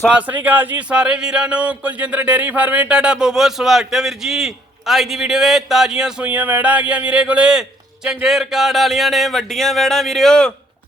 ਸਤਿ ਸ੍ਰੀ ਅਕਾਲ ਜੀ ਸਾਰੇ ਵੀਰਾਂ ਨੂੰ। ਕੁਲਜਿੰਦਰ ਡੇਰੀ ਫਾਰਮੇ ਤੁਹਾਡਾ ਬਹੁਤ ਬਹੁਤ ਸਵਾਗਤ ਹੈ ਵੀਰ ਜੀ। ਅੱਜ ਦੀ ਵੀਡੀਓ ਵਿੱਚ ਤਾਜ਼ੀਆਂ ਸੂਈਆਂ ਵੈੜਾਂ ਆ ਗਈਆਂ ਵੀਰੇ ਕੋਲੇ। ਚੰਗੇ ਰਿਕਾਰਡ ਵਾਲੀਆਂ ਨੇ ਵੱਡੀਆਂ ਵੈੜਾਂ ਵੀਰਿਓ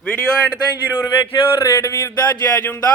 ਵੀਡੀਓ ਐਂਡ ਤਾਈਂ ਜਰੂਰ ਵੇਖਿਓ ਰੇਟ ਵੀਰ ਦਾ ਜਾਇਜ਼ ਹੁੰਦਾ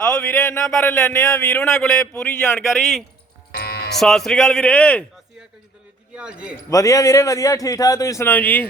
ਆਓ ਵੀਰੇ ਇਹਨਾਂ ਬਾਰੇ ਲੈਣੇ ਆ ਵੀਰ ਉਹਨਾਂ ਕੋਲੇ ਪੂਰੀ ਜਾਣਕਾਰੀ। ਸਤਿ ਸ੍ਰੀ ਅਕਾਲ ਵੀਰੇ। ਵਧੀਆ ਵੀਰੇ ਵਧੀਆ ਠੀਕ ਠਾਕ ਤੁਸੀਂ ਸੁਣਾਓ ਜੀ?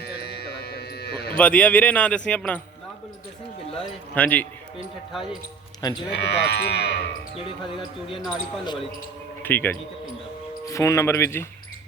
ਵਧੀਆ ਵੀਰੇ ਨਾਂ ਦੱਸੀ ਆਪਣਾ। ਨਾਮ ਬਲਵਿੰਦਰ ਸਿੰਘ ਬਿੱਲਾ ਜੀ। ਹਾਂਜੀ। ਪਿੰਡ ਠੱਠਾ ਜੀ। ਹਾਂਜੀ। ਜਿਹੜੇ ਗੁਰਦਾਸਪੁਰ ਜਿਹੜੇ ਫਤਿਹਗੜ੍ਹ ਚੂੜੀਆਂ ਨਾਲ ਹੀ ਭੱਲ ਵਾਲੀ। ਠੀਕ ਹੈ ਜੀ। ਪਿੰਡ। ਫੋਨ ਨੰਬਰ ਵੀਰ ਜੀ?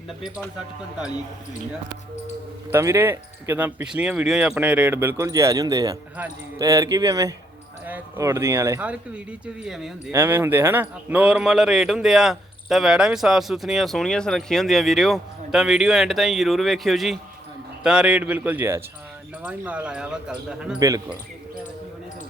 9056455155 ਤਾਂ ਵੀਰੇ ਕਿਦਾਂ ਪਿਛਲੀਆਂ ਵੀਡੀਓ 'ਚ ਆਪਣੇ ਰੇਟ ਬਿਲਕੁਲ ਜਾਇਜ਼ ਹੁੰਦੇ ਆ? ਹਾਂਜੀ। ਤੇ ਕੀ ਵੀ ਐਵੇਂ? ਇਹ ਓੜਦੀਆਂ ਵਾਲੇ। ਹਰ ਇੱਕ ਵੀਡੀਓ 'ਚ ਵੀ ਐਵੇਂ ਹੁੰਦੇ ਐਵੇਂ ਹੁੰਦੇ ਹਨਾ? ਨੋਰਮਲ ਰੇਟ ਹੁੰਦੇ ਆ ਤਾਂ ਵੈੜਾਂ ਵੀ ਸਾਫ਼ ਸੁਥਰੀਆਂ ਸੋਹਣੀਆਂ ਸੁਰੱਖੀਆਂ ਹੁੰਦੀਆਂ ਵੀਰਿਓ। ਤਾਂ ਵੀਡੀਓ ਐਂਡ ਤਾਈਂ ਜਰੂਰ ਵੇਖਿਓ ਜੀ। ਹਾਂਜੀ। ਤਾਂ ਰੇਟ ਬਿਲਕੁਲ ਜਾਇਜ਼। ਹਾਂ, ਨਵਾਂ ਹੀ ਮਾਲ ਆਇਆ ਵਾ ਕੱਲ ਦਾ ਹਨਾ? ਬਿਲਕੁਲ।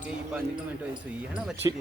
5 ਮਿੰਟ ਹੋਈ ਸੂਈ ਹੈ ਨਾ ਬੱਚੀ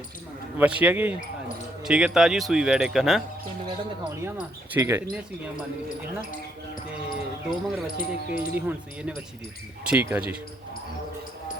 ਵੱਛੀ ਕੀ ਹਾਂਜੀ। ਠੀਕ ਹੈ ਤਾਜੀ ਸੂਈ ਵੈੜ ਇੱਕ ਹਨਾ ਤਿੰਨ ਵੇੜਾਂ ਦਿਖਾਉਣੀਆਂ ਵਾ। ਠੀਕ ਹੈ। ਤਿੰਨੇ ਸੂਈਆਂ ਮੰਨ ਕੇ ਚੱਲੀ ਹਨਾ? ਤੇ ਦੋ ਮਗਰ ਬੱਚੇ ਤੇ ਇੱਕ ਜਿਹੜੀ ਹੁਣ ਸੂਈ ਇਹਨੇ ਬੱਚੀ ਦੇ ਦਿੱਤੀ ਠੀਕ ਆ ਜੀ।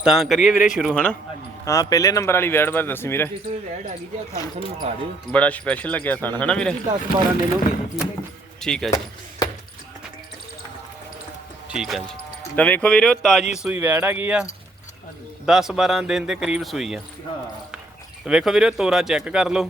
ਤਾਂ ਕਰੀਏ ਵੀਰੇ ਸ਼ੁਰੂ ਹਨਾ? ਹਾਂਜੀ। ਹਾਂ ਪਹਿਲੇ ਨੰਬਰ ਵਾਲੀ ਵੈੜ ਬਾਰੇ ਦੱਸੀ ਵੀਰੇ। ਜਿਸ ਵੇਲੇ ਰੈਡ ਆ ਗਈ ਜੀ ਆਹ ਖਾਣ ਤੁਹਾਨੂੰ ਵਿਖਾ ਦਿਓ। ਬੜਾ ਸਪੈਸ਼ਲ ਲੱਗਿਆ ਸਾਨੂੰ ਹਨਾ ਵੀਰੇ? 10 12 ਦਿਨ ਹੋ ਗਏ ਜੀ ਠੀਕ ਹੈ ਜੀ। ਠੀਕ ਹੈ ਜੀ। ਠੀਕ ਹੈ ਜੀ। ਤਾਂ ਵੇਖੋ ਵੀਰੇ ਤਾਜੀ ਸੂਈ ਵੈੜ ਆ ਗਈ ਆ। 10 12 ਦਿਨ ਦੇ ਕਰੀਬ ਸੂਈ ਆ। ਹਾਂ ਵੇਖੋ ਵੀਰੋ, ਤੋਰਾ ਚੈੱਕ ਕਰ ਲਓ।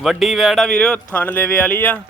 ਵੱਡੀ ਵੈੜ ਆ ਵੀਰੇ, ਥਣ ਲੇਵੇ ਵਾਲੀ ਆ।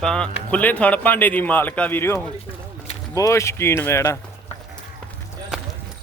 ਤਾਂ ਖੁੱਲੇ ਥਣ ਭਾਂਡੇ ਦੀ ਮਾਲਕ ਮਾਲਕਾ ਵੀਰੇ ਬਹੁਤ ਸ਼ਕੀਨ ਵੈੜ ਆ।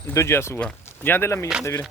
ਦੂਜਾ ਸੂਆ। ਜਾਂਦੇ ਲੰਮੀ ਜਾਂਦੇ ਵੀਰੇ।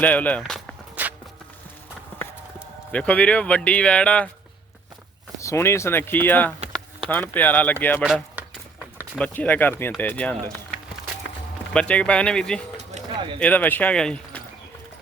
ਲੈ ਲੈ ਵੇਖੋ ਵੀਰੇ, ਵੱਡੀ ਵੈੜ ਆ। ਸੋਹਣੀ ਸੁਨੱਖੀ ਆ। ਥਣ ਪਿਆਰਾ ਲੱਗਿਆ ਬੜਾ। ਬੱਚੇ ਦਾ ਕਰਦੀਆਂ ਤੇ ਜਾਨ ਦੇ ਬੱਚੇ ਕੇ ਪਾਏ ਨੇ ਵੀਰ ਜੀ? ਇਹਦਾ ਬੱਚਾ ਆ ਗਿਆ ਜੀ।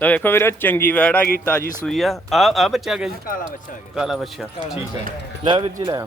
ਤਾਂ ਵੇਖੋ ਵੀਰੇ ਚੰਗੀ ਵੈੜ ਆ ਗਈ ਤਾਜੀ ਸੂਈ ਆ। ਆ ਆ ਬੱਚਾ ਆ ਗਿਆ ਜੀ? ਕਾਲਾ ਬੱਚਾ ਆ ਗਿਆ। ਕਾਲਾ ਬੱਚਾ। ਠੀਕ ਹੈ ਲੈ ਵੀਰ ਜੀ ਲੈ ਆਓ।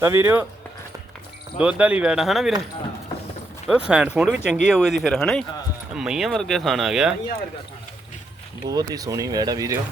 ਤਾਂ ਵੀਰਿਓ ਦੁੱਧ ਵਾਲੀ ਵੈੜ ਹਨਾ ਵੀਰੇ? ਓਏ ਫੈਂਟ ਫੂਡ ਵੀ ਚੰਗੀ ਹੋਊ ਇਹਦੀ ਫਿਰ ਹਨਾ ਜੀ? ਹਾਂ। ਮਈਆਂ ਵਰਗੇ ਥਾਣ ਆ ਗਿਆ। ਮਈਆਂ ਵਰਗਾ ਖਾਣਾ ਬਹੁਤ ਹੀ ਸੋਹਣੀ ਵੈੜ ਆ ਵੀਰਿਓ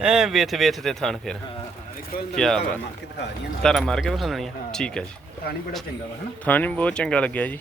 ਐ ਵੇਥ ਵੇਥ ਤੇ ਥਾਣ ਫਿਰ। ਹਾਂ। ਬਾਤ। ਕੇ ਦਿਖਾ ਰਹੀਆਂ ਨਾ ਤਾਰਾ ਮਾਰ ਕੇ ਵਿਖਾਉਣੀ ਆ। ਠੀਕ ਹੈ ਜੀ। ਖਾਣੀ ਬੜਾ ਚੰਗਾ ਵਾ ਹਨਾ? ਥਾਣ ਬਹੁਤ ਚੰਗਾ ਲੱਗਿਆ ਜੀ।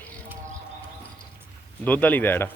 ਦੁੱਧ ਵਾਲੀ ਵੈੜ ਆ।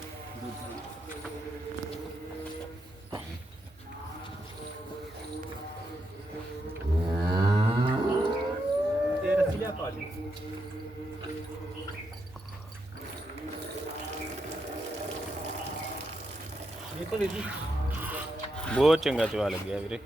ਬਹੁਤ ਚੰਗਾ ਚਵਾ ਲੱਗਿਆ ਵੀਰੇ।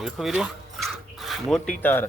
ਵੇਖੋ ਵੀਰੇ ਮੋਟੀ ਤਾਰ।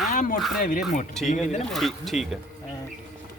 ਹਾਂ ਮੋਟਰ ਹੈ ਵੀਰੇ ਮੋਟਰ। ਠੀਕ ਹੈ ਵੀਰੇ, ਠੀਕ ਠੀਕ ਹੈ।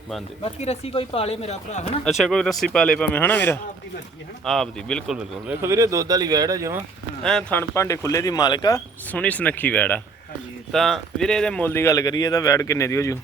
ਬੰਦ ਬਾਕੀ ਰੱਸੀ ਕੋਈ ਪਾਲੇ ਮੇਰਾ ਭਰਾ ਹਨਾ? ਅੱਛਾ ਕੋਈ ਰੱਸੀ ਪਾ ਲੇ ਭਾਵੇਂ ਹਨਾ ਵੀਰਾ? ਆਪਦੀ ਮਰਜ਼ੀ ਹੈ ਹਨਾ? ਆਪ ਦੀ ਬਿਲਕੁਲ ਬਿਲਕੁਲ। ਵੇਖੋ ਵੀਰੇ ਦੁੱਧ ਵਾਲੀ ਵੈੜ ਆ ਜਮਾ ਐ ਥਣ ਭਾਂਡੇ ਖੁੱਲੇ ਦੀ ਮਾਲਕ ਆ ਸੋਹਣੀ ਸੁਨੱਖੀ ਵੈੜ ਆ। ਹਾਂਜੀ। ਤਾਂ ਵੀਰੇ ਇਹਦੇ ਮੁੱਲ ਦੀ ਗੱਲ ਕਰੀਏ ਤਾਂ ਵੈੜ ਕਿੰਨੇ ਦੀ ਹੋ ਜੂ?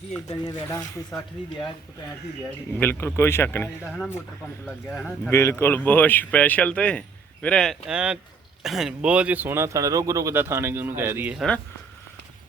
ਜੀ ਇਦਾਂ ਦੀਆਂ ਵੇੜਾਂ ਕੋਈ 60 ਦੀ ਦਿਆ ਕੋਈ 65 ਦੀ ਜੀ ਬਿਲਕੁਲ ਕੋਈ ਸ਼ੱਕ ਨਹੀਂ। ਜਿਹੜਾ ਹਨਾ ਮੋਟਰ ਪੰਪ ਲੱਗ ਗਿਆ ਹਨਾ ਬਿਲਕੁਲ ਬਹੁਤ ਸਪੈਸ਼ਲ ਤੇ। ਵੀਰੇ ਐ ਬਹੁਤ ਹੀ ਸੋਹਣਾ ਥਣ ਰੁਗ ਰੁਗ ਦਾ ਥਾਣੇ ਜਿਹਨੂੰ ਕਹਿ ਦਈਏ ਹਨਾ?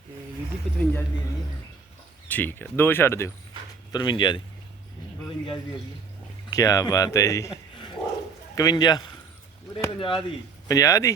ਤੇ ਵੀਰ ਜੀ 55 ਦੀ ਦੇ ਦਈਏ। ਠੀਕ ਹੈ ਦੋ ਛੱਡ ਦਿਓ 53 ਦੀ। 52 ਦੀ ਦੇ ਦਈਏ। ਕੀ ਬਾਤ ਹੈ ਜੀ। 51 ਪੂਰੇ 50 ਦੀ। 50 ਦੀ?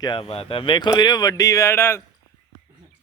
ਕੀ ਬਾਤ ਹੈ। ਵੇਖੋ ਵੀਰੇ ਵੱਡੀ ਵੈੜ ਆ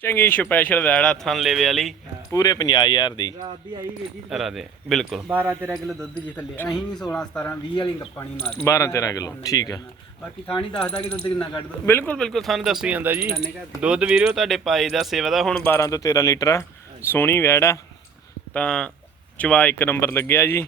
ਚੰਗੀ ਸਪੈਸ਼ਲ ਵੈੜ ਆ ਥਣ ਲੇਵੇ ਵਾਲੀ ਪੂਰੇ 50000 ਦੀ। ਰਾਤ ਦੀ ਆਈ ਵੀਰ ਜੀ। ਰਾਦੇ ਬਿਲਕੁਲ। 12 13 ਕਿਲੋ ਦੁੱਧ ਜੇ ਥੱਲੇ। ਅਸੀਂ ਵੀ 16 17 20 ਵਾਲੀ ਗੱਪਾਂ ਨਹੀਂ ਮਾਰਦੇ। 12 13 ਕਿਲੋ ਠੀਕ ਹੈ। ਬਾਕੀ ਥਾਣੀ ਦੱਸਦਾ ਕਿ ਦੁੱਧ ਕਿੰਨਾ ਕੱਢ ਦੋ ਬਿਲਕੁਲ ਬਿਲਕੁਲ ਤੁਹਾਨੂੰ ਦੱਸੀ ਜਾਂਦਾ ਜੀ। ਦੁੱਧ ਵੀਰਿਓ ਤੁਹਾਡੇ ਪਾਏ ਦਾ ਸੇਵਾ ਦਾ ਹੁਣ 12 ਤੋਂ 13 ਲੀਟਰ ਆ। ਸੋਹਣੀ ਵੈੜ ਆ। ਤਾਂ ਚਵਾ ਇੱਕ ਨੰਬਰ ਲੱਗਿਆ ਜੀ।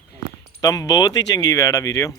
ਤਾਂ ਬਹੁਤ ਹੀ ਚੰਗੀ ਵੈੜ ਆ ਵੀਰਿਓ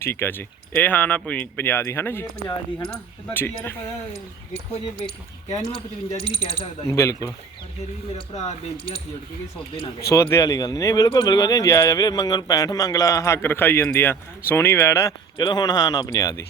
ਠੀਕ ਆ ਜੀ। ਇਹ ਹਾਂ ਨਾ 50 ਦੀ ਹਨਾ ਜੀ? 50 ਦੀ ਹਨਾ? ਤੇ ਬਾਕੀ। ਯਾਰ ਦੇਖੋ ਜੇ ਕਹਿਣ ਨੂੰ ਮੈਂ 55 ਦੀ ਵੀ ਕਹਿ ਸਕਦਾ। ਬਿਲਕੁਲ। ਪਰ ਫਿਰ ਵੀ ਮੇਰਾ ਭਰਾ ਬੇਨਤੀ ਹੱਥ ਜੋੜ ਕੇ ਕਿ ਸੌਦੇ ਨਾ ਕਰੇ। ਸੌਦੇ ਵਾਲੀ ਗੱਲ ਨਹੀਂ ਬਿਲਕੁਲ ਬਿਲਕੁਲ। ਨਹੀਂ ਜਾਇਜ਼ ਆ ਵੀਰੇ ਮੰਗਣ 65 ਮੰਗਲਾ ਹੱਕ ਰਖਾਈ ਜਾਂਦੀ ਆ। ਸੋਹਣੀ ਵੈੜ ਆ। ਚਲੋ ਹੁਣ ਹਾਂ ਨਾ 50 ਦੀ।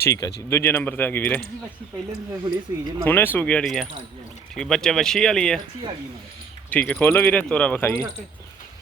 ਠੀਕ ਆ ਜੀ। ਦੂਜੇ ਨੰਬਰ ਤੇ ਆ ਗਈ ਵੀਰੇ। ਜੀ ਬੱਚੀ ਪਹਿਲੇ ਦਿਨ ਹੁਣੇ ਸੂਈ ਜੇ ਮਗਰ। ਹੁਣੇ ਸੂ ਗੜੀ ਆ। ਹਾਂਜੀ ਹਾਂਜੀ। ਠੀਕ ਬੱਚੇ ਵੱਛੀ ਵਾਲੀ ਆ। ਅੱਛੀ ਆ ਗਈ ਮਗਰ ਠੀਕ ਹੈ ਖੋਲੋ ਵੀਰੇ ਤੋਰਾ ਵਿਖਾਈਏ।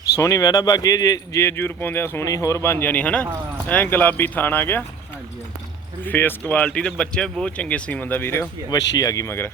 ਸੋਹਣੀ ਵੈੜਾ ਬਾਕੀ ਇਹ ਜੇ ਜੇ ਜੂਰ ਪਾਉਂਦੇ ਆ ਸੋਹਣੀ ਹੋਰ ਬਣ ਜਾਣੀ ਹਨਾ? ਹਾਂ। ਐ ਗੁਲਾਬੀ ਥਾਣ ਆ ਗਿਆ। ਹਾਂਜੀ ਹਾਂਜੀ। ਠੰਡੀ ਫੇਸ ਕੁਆਲਿਟੀ ਤੇ ਬੱਚੇ ਬਹੁਤ ਚੰਗੇ ਸੀਮਨ ਦਾ ਵੀਰੇ ਵੱਛੀ ਆ ਗਈ। ਮਗਰ।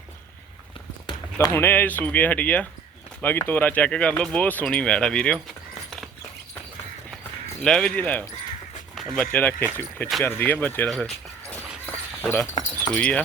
ਤਾਂ ਹੁਣੇ ਇਹ ਸੂਗੇ ਹਟੀ ਆ। ਬਾਕੀ ਤੋਰਾ ਚੈੱਕ ਕਰ ਲਓ ਬਹੁਤ ਸੋਹਣੀ ਵੈੜ ਵੀਰਿਓ ਲੈ ਵੀ ਜੀ ਲੈ ਆਓ। ਬੱਚੇ ਦਾ ਖਿੱਚ ਖਿੱਚ ਕਰਦੀ ਆ ਬੱਚੇ ਦਾ ਫਿਰ। ਥੋੜਾ ਸੂਈ ਆ।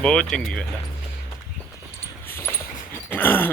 ਬਹੁਤ ਚੰਗੀ ਵੈੜ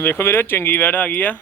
ਵੇਖੋ ਵੀਰੇ ਚੰਗੀ ਵੈੜ ਆ ਗਈ ਆ।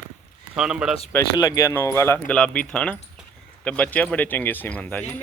ਥਣ ਬੜਾ ਸਪੈਸ਼ਲ ਲੱਗਿਆ ਨੋਗ ਵਾਲਾ ਗੁਲਾਬੀ ਥਣ। ਤੇ ਬੱਚੇ ਬੜੇ ਚੰਗੇ ਸੀਮਨ ਦਾ ਜੀ।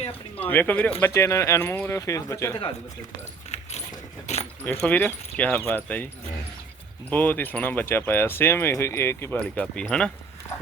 ਵੇਖੋ ਵੀਰੇ ਬੱਚੇ ਨੇ ਅਨਮੂਰ ਫੇਸ ਬੱਚੇ। ਵੇਖੋ ਵੀਰੇ ਕੀ ਬਾਤ ਹੈ ਜੀ। ਬਹੁਤ ਹੀ ਸੋਹਣਾ ਬੱਚਾ ਪਾਇਆ। ਸੇਮ ਇਹ ਕੀ ਵਾਲੀ ਕਾਪੀ ਹਨਾ?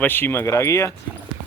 ਵਸ਼ੀ ਮਗਰ ਆ ਗਈ ਆ।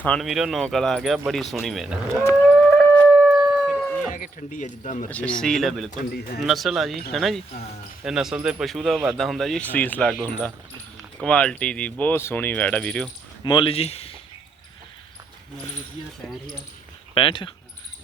ਥਣ ਵੀਰੇ ਨੋਕ ਵਾਲਾ ਆ ਗਿਆ ਬੜੀ ਸੋਹਣੀ ਕਿ ਠੰਡੀ ਹੈ ਜਿੱਦਾਂ ਮਰਜ਼ੀ ਅੱਛਾ ਸੀਲ ਹੈ ਬਿਲਕੁਲ। ਠੰਡੀ ਹੈ। ਨਸਲ ਆ ਜੀ ਹੈਨਾ ਜੀ? ਹਾਂ। ਇਹ ਨਸਲ ਦੇ ਪਸ਼ੂ ਦਾ ਵਾਧਾ ਹੁੰਦਾ ਜੀ ਸੀਸ ਲੱਗ ਹੁੰਦਾ। ਕੁਆਲਿਟੀ ਦੀ ਬਹੁਤ ਸੋਹਣੀ ਵੈੜ ਆ ਵੀਰਿਓ ਮੁੱਲ ਜੀ? ਮਨ ਵਧੀਆ ਪੈਂਟ ਹੈ 65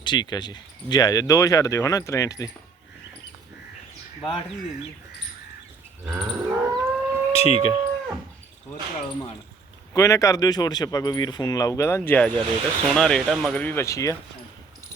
ਠੀਕ ਹੈ ਜੀ। ਜਾਇਜ਼ ਦੋ ਛੱਡ ਦਿਓ ਹਨਾ 63 ਦੀ। ਠੀਕ ਹੈ। ਹੋਰ ਕਰਾ ਲਓ ਮਾਨ ਕੋਈ ਨਾ ਕਰ ਦਿਓ ਛੋਟ ਛੱਪਾ ਕੋਈ ਵੀਰ ਫੋਨ ਲਾਊਗਾ ਤਾਂ। ਜਾਇਜ਼ ਆ ਰੇਟ ਸੋਹਣਾ ਰੇਟ ਆ ਮਗਰ ਵੀ ਵੱਛੀ ਆ।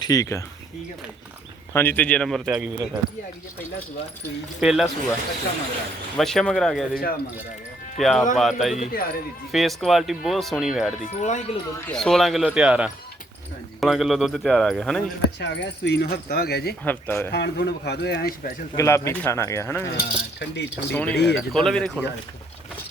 ਠੀਕ ਹੈ। ਠੀਕ ਹੈ ਭਾਈ। ਹਾਂਜੀ ਤੀਜੇ ਨੰਬਰ ਤੇ ਆ ਗਈ ਵੀਰੇ। ਕਰ ਜੀ ਆ ਗਈ ਜੇ ਪਹਿਲਾ ਸੁਆ। ਸੂਈ ਪਹਿਲਾ ਸੂਆ। ਕੱਚਾ ਮਗਰ ਆ ਗਿਆ। ਵੱਛਾ ਮਗਰ ਆ ਗਿਆ ਇਹਦੇ ਵੀ। ਕੱਚਾ ਮਗਰ ਆ ਗਿਆ। ਕਿਆ ਬਾਤ ਹੈ ਜੀ। ਤਿਆਰ ਹੈ ਵੀਰ ਜੀ। ਫੇਸ ਕੁਆਲਿਟੀ ਬਹੁਤ ਸੋਹਣੀ ਵੈੜ ਦੀ। 16 ਕਿਲੋ ਦੁੱਧ ਤਿਆਰ 16 ਕਿਲੋ ਤਿਆਰ ਆ। ਹਾਂਜੀ। 16 ਕਿਲੋ ਦੁੱਧ ਤਿਆਰ ਆ ਗਿਆ ਹਨਾ ਜੀ? ਅੱਛਾ ਆ ਗਿਆ ਸੂਈ ਨੂੰ ਹਫਤਾ ਹੋ ਗਿਆ ਜੀ। ਹਫਤਾ ਹੋਇਆ ਖਾਣ ਤੁਹਾਨੂੰ ਵਿਖਾ ਦਿਓ ਐਂ ਸਪੈਸ਼ਲ ਗੁਲਾਬੀ ਥਾਨ ਆ ਗਿਆ ਹਨਾ ਵੀਰੇ? ਠੰਡੀ ਠੰਡੀ ਸੋਹਣੀ ਬੜੀ ਵੈੜ ਹੈ ਆ। ਜਿੱਦਾਂ ਖੋਲੋ ਵੀਰੇ, ਖੋਲੋ। ਆ।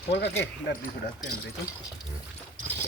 ਖੋਲ ਕੇ ਡਰਦੀ ਥੋੜਾ ਕੈਮਰੇ ਤੋਂ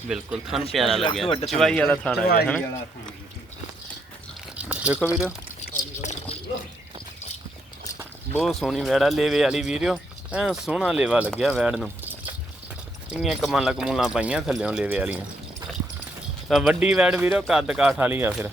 ਬਿਲਕੁਲ ਥਣ ਪਿਆਰਾ ਲੱਗਿਆ। ਚਵਾਈ ਵਾਲਾ ਥਾਨ ਆ ਗਿਆ ਚਵਾਈ ਹਨਾ? ਜੀ। ਦੇਖੋ ਵੀਰੋ। ਬਹੁਤ ਸੋਹਣੀ ਵੈੜਾ ਲੇਵੇ ਵਾਲੀ ਵੀਰੋ। ਐ ਸੋਹਣਾ ਲੇਵਾ ਲੱਗਿਆ ਵੈੜ ਨੂੰ। ਇੰਨੀਆਂ ਕਮਾਲਾਂ ਕਮੂਲਾਂ ਪਾਈਆਂ ਥੱਲਿਓਂ ਲੇਵੇ ਵਾਲੀਆਂ। ਤਾਂ ਵੱਡੀ ਵੈੜ ਵੀਰੋ ਕੱਦ ਕਾਠ ਵਾਲੀ ਆ ਫਿਰ।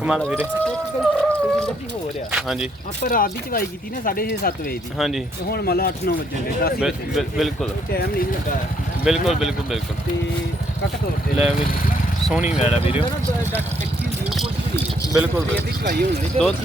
ਕਮਾਲ ਵੀਰੇ। ਹੋ ਰਿਹਾ ਹਾਂਜੀ। ਆਪਾਂ ਰਾਤ ਦੀ ਚਵਾਈ ਕੀਤੀ ਨਾ 6:30 7 ਵਜੇ ਦੀ। ਹਾਂਜੀ। ਤੇ ਹੁਣ ਮੰਨ ਲਓ 8-9 ਵਜੇ ਦੇ 10 ਬਿਲ- ਬਿਲ- ਬਿਲਕੁਲ। ਟਾਈਮ ਨਹੀਂ ਲੱਗਾ। ਬਿਲਕੁਲ ਬਿਲਕੁਲ ਬਿਲਕੁਲ। ਤੇ ਕੱਟ ਤੋਰ ਤੇ ਲੈ ਵੀਰ ਸੋਹਣੀ ਵੈੜ ਆ ਵੀਰੋ। ਬਿਲਕੁਲ ਇਹਦੀ ਦੁੱਧ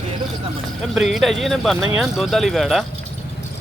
ਇਹ ਬਰੀਡ ਹੈ ਜੀ ਇਹਨੇ ਬਣਨਾ ਹੀ ਆ ਦੁੱਧ ਵਾਲੀ ਵੈੜ ਆ।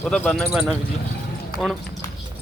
ਉਹ ਤਾਂ ਬਣਨਾ ਹੀ ਬਣਨਾ ਵੀ ਜੀ। ਹੁਣ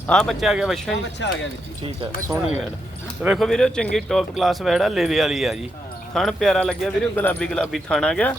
ਆ ਬੱਚਾ ਆ ਗਿਆ ਬੱਚਾ ਜੀ। ਅੱਛਾ ਆ ਗਿਆ ਜੀ। ਠੀਕ ਹੈ ਸੋਹਣੀ ਵੈੜ। ਤੇ ਵੇਖੋ ਵੀਰੇ ਚੰਗੀ ਟੌਪ ਕਲਾਸ ਵੈੜ ਆ ਲੇਵੇ ਵਾਲੀ ਆ ਜੀ। ਥਣ ਪਿਆਰਾ ਲੱਗਿਆ ਵੀਰੇ ਗੁਲਾਬੀ ਗੁਲਾਬੀ ਥਣ ਆ ਗਿਆ।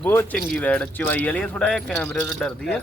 ਬਹੁਤ ਚੰਗੀ ਵੈੜ ਚਵਾਈ ਵਾਲੀ ਥੋੜਾ ਜਿਹਾ ਕੈਮਰੇ ਤੋਂ ਡਰਦੀ ਆ।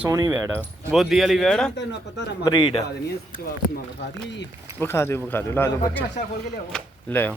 ਸੋਹਣੀ ਵੈੜ ਆ ਬੋਦੀ ਵਾਲੀ ਵੈੜ ਆ। ਤੁਹਾਨੂੰ ਪਤਾ ਰਮਾ Breed ਆ। ਵਿਖਾ ਦਈਏ ਜੀ। ਵਿਖਾ ਦਿਓ ਵਿਖਾ ਦਿਓ ਲਾ ਦਿਓ ਬੱਚਾ। ਅੱਛਾ ਖੋਲ ਕੇ ਲਿਆਓ। ਲੈ ਆਓ।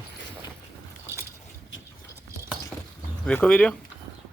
ਵੇਖੋ ਵੀਰੇ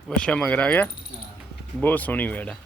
ਵਸ਼ਾ ਮਗਰ ਆ ਗਿਆ। ਬਹੁਤ ਸੋਹਣੀ ਵੈੜ ਹੈ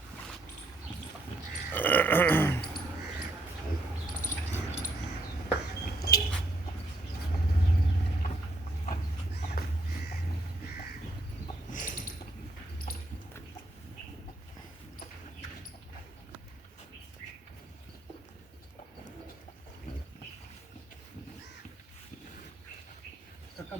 ਕੱਕਾ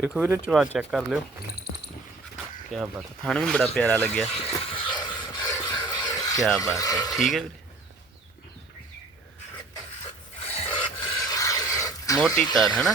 ਵੇਖੋ ਵੀਰੇ ਚਵਾ ਚੈੱਕ ਕਰ ਲਿਓ। ਕੀ ਬਾਤ ਹੈ। ਥਣ ਵੀ ਬੜਾ ਪਿਆਰਾ ਲੱਗਿਆ। ਕੀ ਬਾਤ ਹੈ। ਠੀਕ ਹੈ ਵੀਰੇ। ਮੋਟੀ ਤਾਰ ਹੈ ਨਾ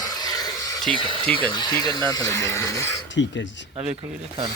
ਠੀਕ ਹੈ ਠੀਕ ਹੈ ਜੀ ਠੀਕ ਹੈ ਨਾ ਥਲੇ ਦੇ ਦੇ ਠੀਕ ਹੈ ਜੀ। ਆ ਵੇਖੋ ਵੀਰੇ ਥਣ।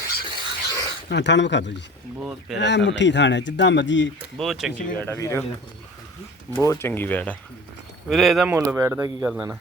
ਹਾਂ ਥਾਣ ਵਿਖਾ ਦਿਓ ਜੀ। ਬਹੁਤ ਪਿਆਰਾ ਐ ਥਣ ਮੁੱਠੀ ਥਾਣ ਹੈ ਜਿੱਦਾਂ ਮਰਜ਼ੀ। ਲੱਗਿਆ। ਬਹੁਤ ਚੰਗੀ ਵੈੜ ਆ ਵੀਰੇ। ਬਹੁਤ ਚੰਗੀ ਵੈੜ ਆ। ਵੀਰੇ ਇਹਦਾ ਮੁੱਲ ਵੈੜ ਦਾ ਕੀ ਕਰ ਲੈਣਾ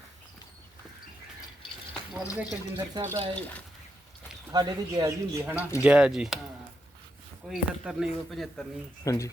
ਬੋਲਦੇ ਕਜਿੰਦਰ ਸਾਹਿਬ ਆ ਇਹ ਸਾਡੇ ਤੇ ਜਾਇਜ਼ ਹੀ ਹੁੰਦੇ ਹਨਾ? ਜੈ ਜੀ। ਹਾਂ ਕੋਈ 70 ਨਹੀਂ ਕੋਈ 75 ਨਹੀਂ। ਹਾਂਜੀ।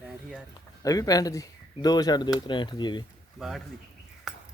65000 ਇਹ ਵੀ 65 ਦੀ। ਦੋ ਛੱਡ ਦਿਓ 63 ਦੀ ਇਹ ਵੀ। 62 ਦੀ।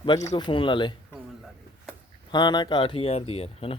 ਬਾਕੀ ਕੋਈ ਫੋਨ ਲਾ ਲੇ। ਫੋਨ ਲਾ ਦੇ ਹਾਂ ਨਾ 61000 ਦੀ ਯਾਰ ਹੈਨਾ?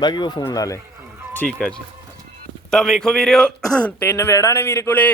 ਬਾਕੀ ਕੋ ਫੋਨ ਲਾ ਲੈ। ਠੀਕ ਆ ਜੀ। ਤਾਂ ਵੇਖੋ ਵੀਰਿਓ ਤਿੰਨ ਵੇੜਾਂ ਨੇ ਵੀਰ ਕੋਲੇ।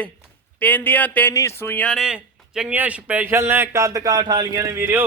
ਤਿੰਨ ਦੀਆਂ ਤਿੰਨ ਹੀ ਸੂਈਆਂ ਨੇ। ਚੰਗੀਆਂ ਸਪੈਸ਼ਲ ਨੇ ਕੱਦ ਕਾਠ ਵਾਲੀਆਂ ਨੇ ਵੀਰਿਓ।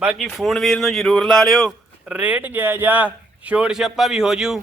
ਬਾਕੀ ਫੋਨ ਵੀਰ ਨੂੰ ਜ਼ਰੂਰ ਲਾ ਲਿਓ। ਰੇਟ ਜਾਇਜ਼ ਆ ਛੋੜ ਛੱਪਾ ਵੀ ਹੋ ਜੂ।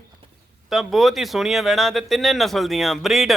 ਤਾਂ ਬਹੁਤ ਹੀ ਸੋਹਣੀਆਂ ਵੇੜਾਂ ਤੇ ਤਿੰਨੇ ਨਸਲ ਦੀਆਂ ਬਰੀਡ।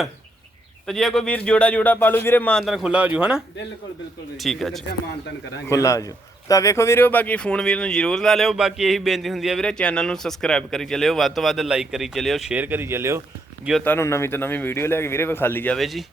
ਤੇ ਜੇ ਕੋਈ ਵੀਰ ਜੋੜਾ ਜੋੜਾ ਪਾਲੂ ਵੀਰੇ ਮਾਨਤਨ ਖੁੱਲਾ ਹੋ ਜੂ ਹਨਾ? ਬਿਲਕੁਲ ਬਿਲਕੁਲ ਠੀਕ ਆ ਜੀ। ਮਾਨਤਨ ਕਰਾਂਗੇ। ਖੁੱਲਾ ਜੋ। ਤਾਂ ਵੇਖੋ ਵੀਰੋ ਬਾਕੀ ਫੋਨ ਵੀਰ ਨੂੰ ਜਰੂਰ ਲਾ ਲਿਓ। ਬਾਕੀ ਇਹੀ ਬੇਨਤੀ ਹੁੰਦੀ ਹੈ ਵੀਰੇ ਚੈਨਲ ਨੂੰ ਸਬਸਕ੍ਰਾਈਬ ਕਰੀ ਚੱਲਿਓ ਵੱਧ ਤੋਂ ਵੱਧ ਲਾਈਕ ਕਰੀ ਚੱਲਿਓ ਸ਼ੇਅਰ ਕਰੀ ਚੱਲਿਓ। ਜੋ ਤੁਹਾਨੂੰ ਨਵੀਂ ਤੋਂ ਨਵੀਂ ਵੀਡੀਓ ਲੈ ਕੇ ਵੀਰੇ ਵਿਖਾਲੀ ਜਾਵੇ ਜੀ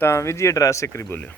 ਤਾਂ ਵੀਰ ਜੀ ਐਡਰੈਸ ਇੱਕ ਵਾਰੀ ਬੋਲਿਓ।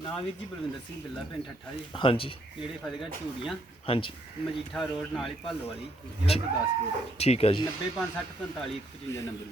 ਨਾ ਵੀਰ ਜੀ ਬਲਵਿੰਦਰ ਸਿੰਘ ਬਿੱਲਾ ਪਿੰਡ ਠੱਠਾ ਜੀ। ਹਾਂਜੀ। ਜਿਹੜੇ ਫਤਿਹਗੜ੍ਹ ਚੂੜੀਆਂ। ਹਾਂਜੀ। ਮਜੀਠਾ ਰੋਡ ਨਾਲ ਹੀ ਭਾਲੋ ਵਾਲੀ ਜ਼ਿਲ੍ਹਾ ਗੁਰਦਾਸਪੁਰ। ਠੀਕ ਹੈ ਜੀ। 90560 45 155 ਨੰਬਰ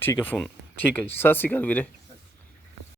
ਠੀਕ ਹੈ ਫੋਨ। ਠੀਕ ਹੈ ਜੀ। ਸਤਿ ਸ਼੍ਰੀ ਅਕਾਲ ਵੀਰੇ।